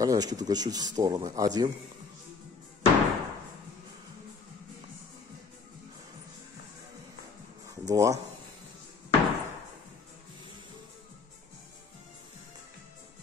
Коленочки только чуть в стороны. Один. Два.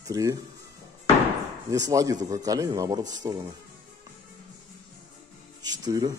Три. Не своди только колени, наоборот, в стороны. Четыре.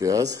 Пять.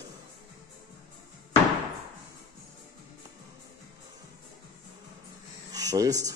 Шесть.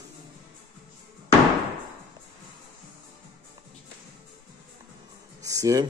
Семь.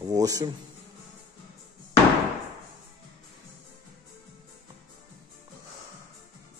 Восемь.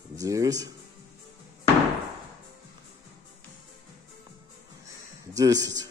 Девять. Десять.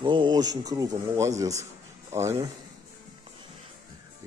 Ну, очень круто, молодец. Аня.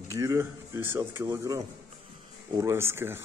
Гиря 50 килограмм. Уральская.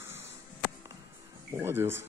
Молодец.